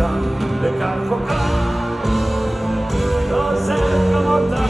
כאן וכאן כל כך לא עוזר כמותה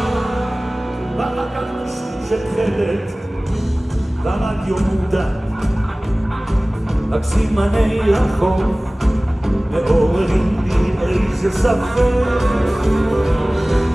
ברקנו של תכלת ברדיו מודע. רק סימני רחוב מעוררים בי איזה ספק.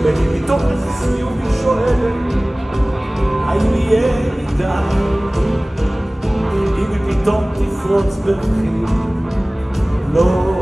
ומתוך איזה סיום היא שואלת האם יהיה לי די אם היא פתאום תפרוץ בבכי לא